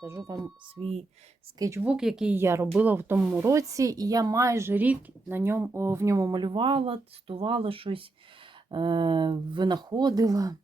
покажу вам свій скетчбук, який я робила в тому році. І я майже рік на ньому, в ньому малювала, тестувала щось, е, винаходила.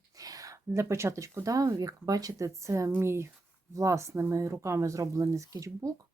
Для початочку, да, як бачите, це мій власними руками зроблений скетчбук.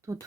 Тут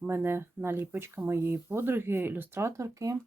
в мене наліпочка моєї подруги, ілюстраторки. Е,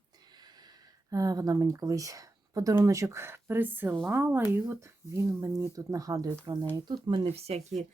Вона мені колись подаруночок присилала, і от він мені тут нагадує про неї. Тут в мене всякі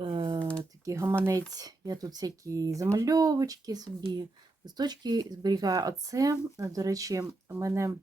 е, такі гаманець, я тут всякі замальовочки собі, листочки зберігаю. А це, до речі, мене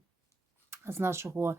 з нашого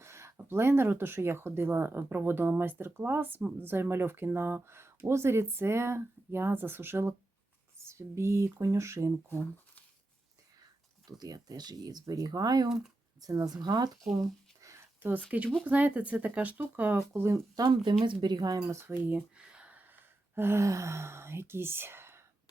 пленеру, то, що я ходила, е, проводила майстер-клас м, замальовки на озері, це я засушила собі конюшинку. Тут я теж її зберігаю, це на згадку. То скетчбук, знаєте, це така штука, коли там, де ми зберігаємо свої якісь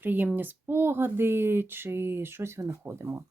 приємні спогади чи щось винаходимо.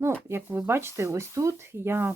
Ну, як ви бачите, ось тут я,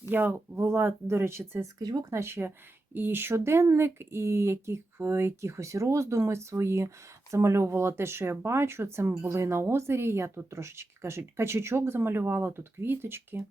я вела, до речі, цей скетчбук, наче і щоденник, і яких, якихось роздуми свої. Замальовувала те, що я бачу. Це ми були на озері. Я тут трошечки кажуть, качачок замалювала, тут квіточки.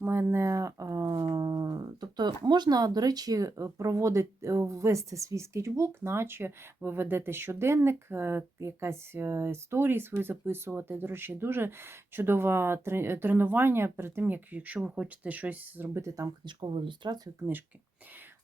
Мене, е, тобто можна, до речі, проводити, е, ввести свій скетчбук, наче ви ведете щоденник, е, якась історії свої записувати. До речі, дуже чудове тренування перед тим, як якщо ви хочете щось зробити там книжкову ілюстрацію книжки.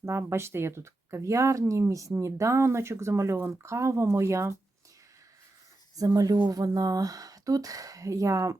Да, бачите, я тут кав'ярні, мій сніданочок замальований, кава моя замальована. Тут я,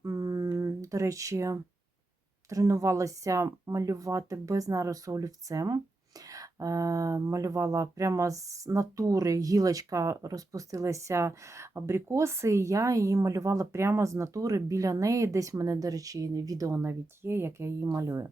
до речі, тренувалася малювати без нарису олівцем. Е, Малювала прямо з натури, гілочка розпустилася абрикоси, і я її малювала прямо з натури біля неї. Десь в мене, до речі, відео навіть є, як я її малюю.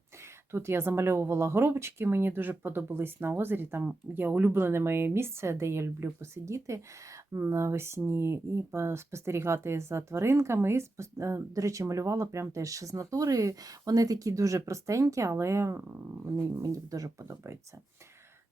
Тут я замальовувала горобчики, мені дуже подобались на озері. Там є улюблене моє місце, де я люблю посидіти навесні і спостерігати за тваринками. І, е, до речі, малювала прям теж з натури. Вони такі дуже простенькі, але вони мені дуже подобаються.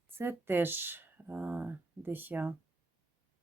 Це теж е, десь я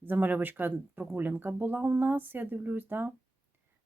замальовочка прогулянка була у нас, я дивлюсь, да?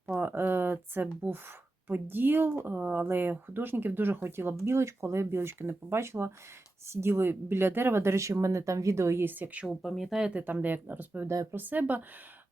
Е, це був поділ, е, але художників дуже хотіла б білочку, але білочки не побачила. Сиділи біля дерева. До речі, в мене там відео є, якщо ви пам'ятаєте, там, де я розповідаю про себе,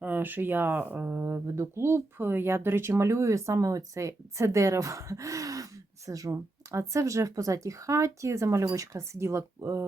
е, що я е, веду клуб. Я, до речі, малюю саме оце, це дерево. Сижу. А це вже в позатій хаті. Замальовочка сиділа,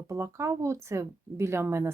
пила каву. Це біля мене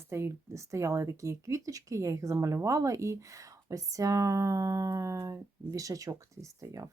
стояли такі квіточки, я їх замалювала, і ось ця вішачок цей стояв.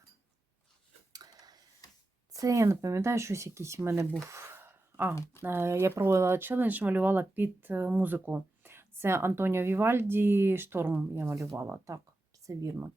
Це я не пам'ятаю, щось якийсь в мене був. А, е, я проводила челендж, малювала під е, музику. Це Антоніо Вівальді Шторм я малювала. Так, це вірно.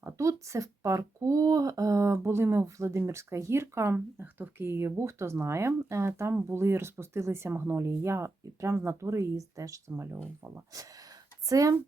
А тут це в парку. е, Були ми в Владимирська гірка. Хто в Києві був, хто знає. Там були, розпустилися магнолії. Я прям з натури її теж замальовувала. Це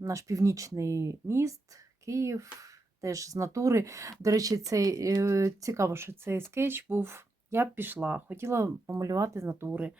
наш північний міст, Київ, теж з натури. До речі, цей, е, цікаво, що цей скетч був. Я пішла, хотіла помалювати з натури,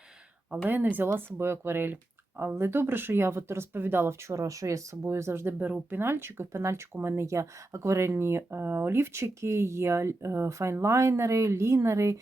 але не взяла з собою акварель. Але добре, що я от розповідала вчора, що я з собою завжди беру пенальчики. В пенальчику у мене є акварельні е, олівчики, є е, файнлайнери, лінери.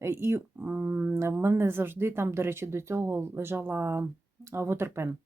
І в мене завжди там, до речі, до цього лежала вотерпен.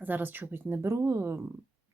Зараз чогось не беру,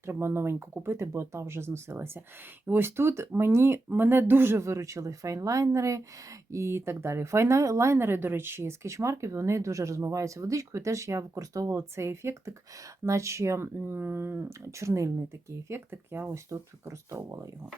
треба новеньку купити, бо та вже зносилася. І ось тут мені, мене дуже виручили файнлайнери і так далі. Файнлайнери, до речі, скетчмарків, вони дуже розмиваються водичкою. Теж я використовувала цей ефектик, наче м, чорнильний такий ефектик. Я ось тут використовувала його.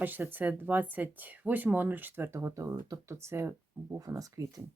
Бачите, це 28.04, тобто це був у нас квітень.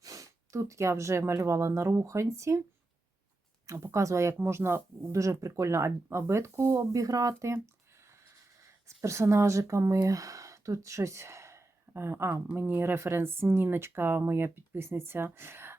Тут я вже малювала на руханці. Показувала, як можна дуже прикольно абетку обіграти з персонажиками. Тут щось. е, А, мені референс Ніночка, моя підписниця,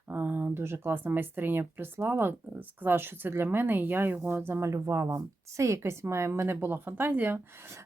е, дуже класна майстриня прислала. Сказала, що це для мене, і я його замалювала. Це якась в мене була фантазія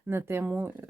на тему. е,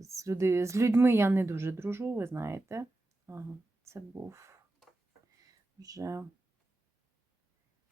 З, люди, з людьми я не дуже дружу, ви знаєте. Ага, це був вже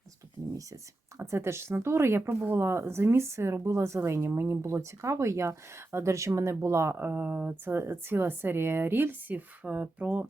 наступний місяць. А це теж з натури. Я пробувала заміси, робила зелені. Мені було цікаво. Я, е, до речі, в мене була е, ціла серія рільсів е, про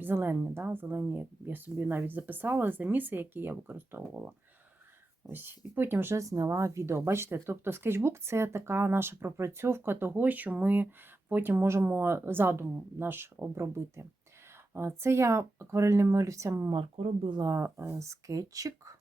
зелені. Да? зелені. Я собі навіть записала заміси, які я використовувала. Ось. І потім вже зняла відео. Бачите, тобто скетчбук це така наша пропрацьовка того, що ми потім можемо задум наш обробити. Це я акварельними олівцями марку робила е, скетчик.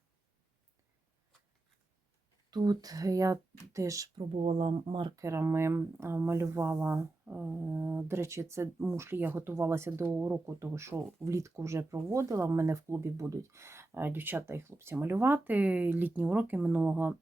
Тут я теж пробувала маркерами, малювала. е, До речі, це мушлі я готувалася до уроку, того що влітку вже проводила. В мене в клубі будуть е, дівчата і хлопці малювати. Літні уроки минулого,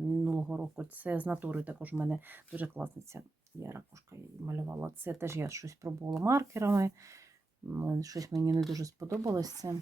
минулого року. Це з натури також в мене дуже класниця. Я ракушка малювала. Це теж я щось пробувала маркерами. Щось мені не дуже сподобалось це.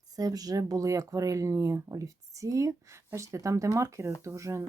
Це вже були акварельні олівці. Бачите, там, де маркери, то вже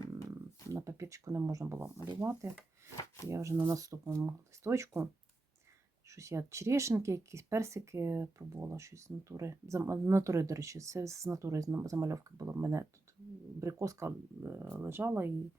на папірчику не можна було малювати. Я вже на наступному листочку. Щось я черешенки, якісь персики пробувала, щось з натури. З натури, до речі, це з натури замальовки було. В мене тут брикоска е, лежала і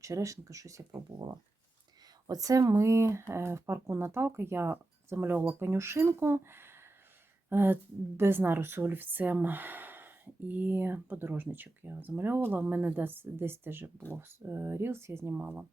черешенка, щось я пробувала. Оце ми е, в парку Наталки. Я замальовувала конюшинку е, без нарису олівцем. І подорожничок я замальовувала. У мене десь, десь теж було е, рілс, я знімала.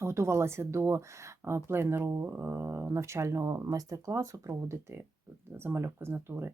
Готувалася до е, пленеру навчального майстер-класу проводити замальовку з натури.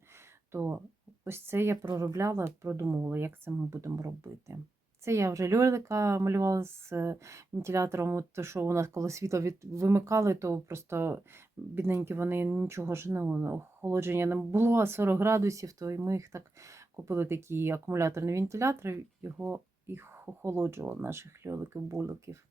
То ось це я проробляла, продумувала, як це ми будемо робити. Це я вже льолика малювала з е, вентилятором. От що у нас коли світло від... вимикали, то просто бідненькі вони нічого ж ну, охолодження не було, а 40 градусів, то і ми їх так купили такі акумуляторні вентилятори, його їх охолоджувало наших льоликів, буликів.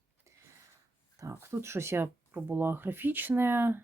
Так, тут щось я пробувала графічне,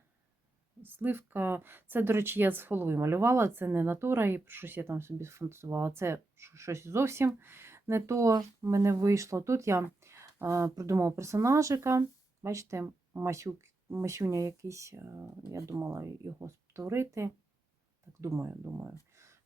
сливка. Це, до речі, я з голови малювала, це не натура, і щось я там собі фантазувала. Це щось зовсім не то в мене вийшло. Тут я а, придумала персонажика. Бачите, Масюк, Масюня якийсь, а, я думала його створити. Так, думаю, думаю.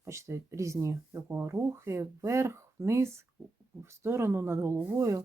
Бачите, різні його рухи, вверх, вниз, в сторону, над головою.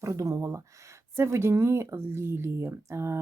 Продумувала. Це водяні лілії.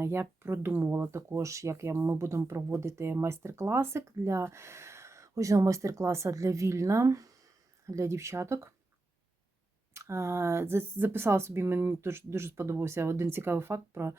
Я продумувала також, як я, ми будемо проводити майстер-класик для ось майстер-класу для вільна, для дівчаток. Записала собі, мені дуже, сподобався один цікавий факт про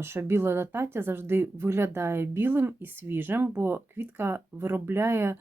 що біле латаття завжди виглядає білим і свіжим, бо квітка виробляє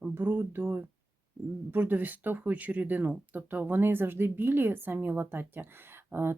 брудо, брудовідштовхуючу рідину. Тобто вони завжди білі, самі латаття,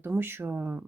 тому що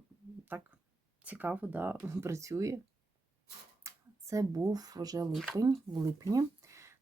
так цікаво да, працює. Це був вже липень, в липні.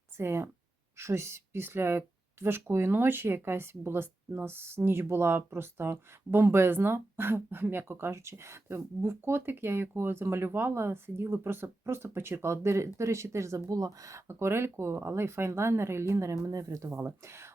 Це щось після важкої ночі, якась була у нас ніч була просто бомбезна, м'яко кажучи. Був котик, я якого замалювала, сиділи, просто, просто почіркала. До, до речі, теж забула акварельку, але і файнлайнери, і лінери мене врятували.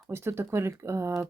Ось тут акварель, е,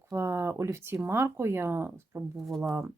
олівці Марко, я спробувала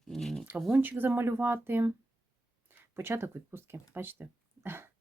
кавунчик замалювати. Початок відпустки, бачите?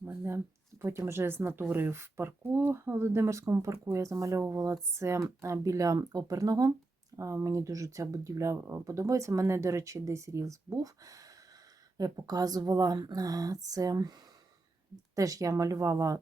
У мене потім вже з натури в парку, в Володимирському парку я замальовувала це біля оперного. Мені дуже ця будівля подобається. У мене, до речі, десь рілс був. Я показувала це. Теж я малювала,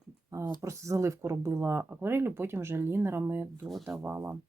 просто заливку робила акварелью, потім вже лінерами додавала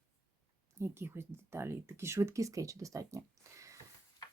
якихось деталей. Такі швидкі скетчі достатньо.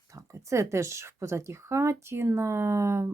Так, це теж в позатій хаті на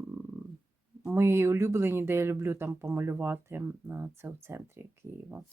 мої улюблені, де я люблю там помалювати. Це в центрі Києва.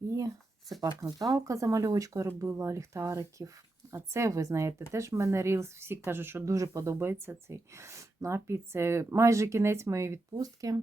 І це парк Наталка замальовочкою робила ліхтариків. А це, ви знаєте, теж в мене рілс. Всі кажуть, що дуже подобається цей напій. Це майже кінець моєї відпустки.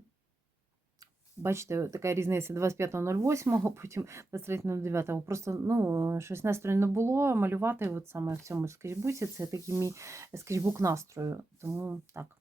Бачите, така різниця 25.08, потім 23.09. Просто ну, щось настрою не було малювати от саме в цьому скетчбуці. Це такий мій скетчбук настрою. Тому так.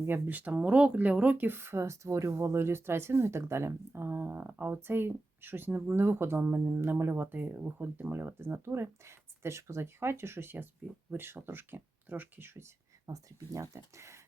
Я більш там урок для уроків е, створювала ілюстрації, ну і так далі. А, оцей щось не, виходило мені не малювати, виходити малювати з натури. Це теж в позатій хаті, щось я собі вирішила трошки, трошки щось настрій підняти.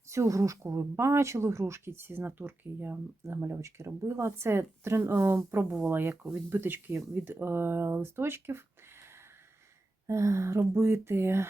Цю грушку ви бачили, грушки ці з натурки я замальовочки робила. Це трен- е, пробувала як відбиточки від е, листочків робити,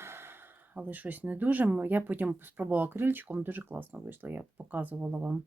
але щось не дуже. Я потім спробувала крильчиком, дуже класно вийшло. Я показувала вам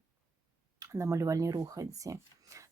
на малювальній руханці.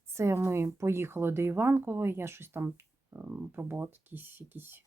Це ми поїхали до Іванкової, я щось там ем, пробувала якісь, якісь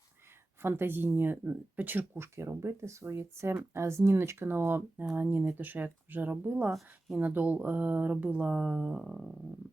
фантазійні почеркушки робити свої. Це е, з Ніночкиного е, Ніни, те, що я вже робила. Ніна Дол е, робила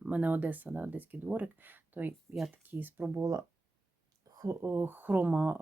мене Одеса, да, Одеський дворик, то я такий спробувала хрома,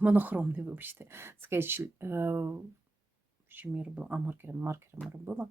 монохромний, вибачте, скетч. е, Чим я робила? А, маркерами, маркерами робила.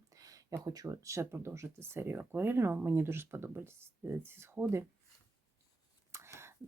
Я хочу ще продовжити серію акварельну. Мені дуже сподобались е, ці сходи.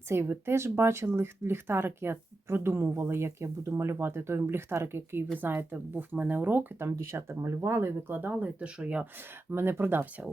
Цей ви теж бачили ліхтарик. Я продумувала, як я буду малювати. Той ліхтарик, який, ви знаєте, був в мене уроки, там дівчата малювали, викладали. І те, що я в мене продався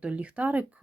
той ліхтарик.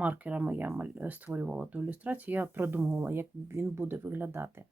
Маркерами я створювала ту ілюстрацію, я продумувала, як він буде виглядати.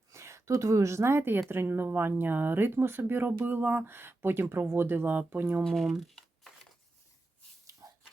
Тут ви вже знаєте, я тренування ритму собі робила, потім проводила по ньому,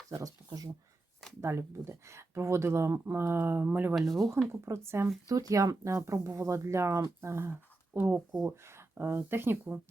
зараз покажу, далі буде. Проводила е, малювальну руханку про це. Тут я е, пробувала для е, уроку е, техніку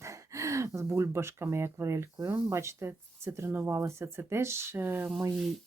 з бульбашками і акварелькою. Бачите, це тренувалося. Це теж е, мої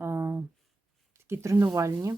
е, такі тренувальні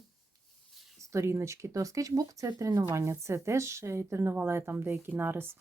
сторіночки. То скетчбук це тренування. Це теж е, тренувала я там деякий нарис.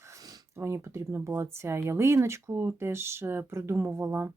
Мені потрібна була ця ялиночку, теж е, придумувала,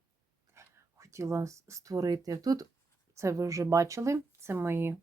хотіла створити. Тут це ви вже бачили. Це мої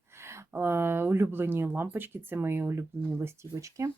е, улюблені лампочки, це мої улюблені листівочки.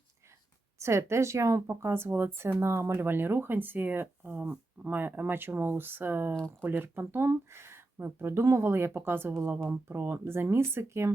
Це теж я вам показувала. Це на малювальній руханці е, Матчомоус Колір Пантон. Ми продумували, я показувала вам про замісики,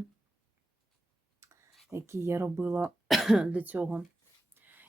які я робила для цього.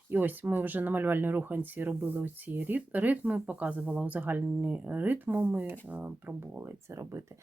І ось ми вже на малювальній руханці робили оці ритми, показувала узагальнені ритми, ми е, пробували це робити.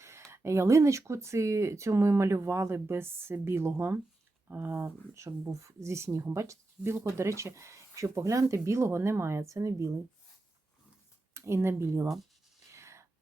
Ялиночку цю ми малювали без білого, щоб був зі снігом. Бачите, білого, до речі, якщо поглянути, білого немає, це не білий. І не біліла.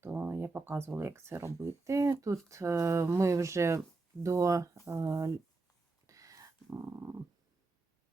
То я показувала, як це робити. Тут е, ми вже до е,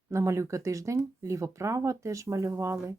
на малюйка тиждень, ліво-право теж малювали.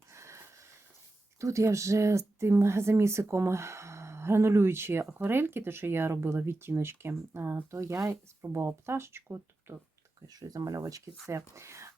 Тут я вже з тим замісиком гранулюючи акварельки, те, що я робила відтіночки, то я спробувала пташечку, тобто таке щось замальовочки. Це,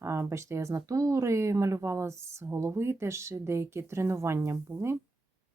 бачите, я з натури малювала з голови, теж деякі тренування були.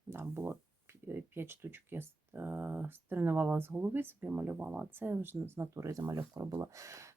Да, було 5 штучок я е, з голови, собі малювала, а це вже з натури замальовку робила.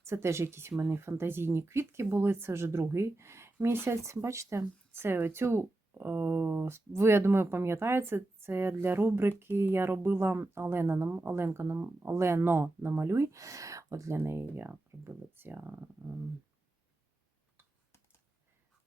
Це теж якісь в мене фантазійні квітки були, це вже другий місяць. Бачите, це цю, о, ви, я думаю, пам'ятаєте, це для рубрики я робила Олена, Оленка, Олено намалюй. От для неї я робила ця. ем,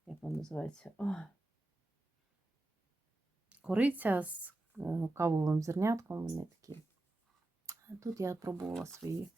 Як вона називається? Ой. Кориця з е, кавовим зернятком. Вони такі. Тут я пробувала свої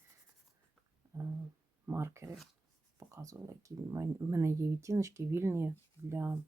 е, маркери. Показувала, які в мене є відтіночки вільні для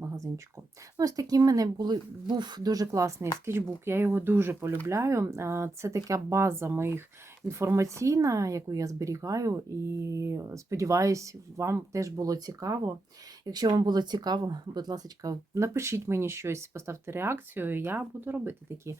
магазинчику. Ну, ось такий в мене були, був дуже класний скетчбук. Я його дуже полюбляю. Це така база моїх інформаційна, яку я зберігаю, і сподіваюсь, вам теж було цікаво. Якщо вам було цікаво, будь ласка, напишіть мені щось, поставте реакцію. Я буду робити такі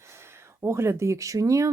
огляди. Якщо ні,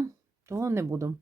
то не буду.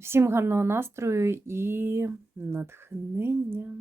Всім гарного настрою і натхнення.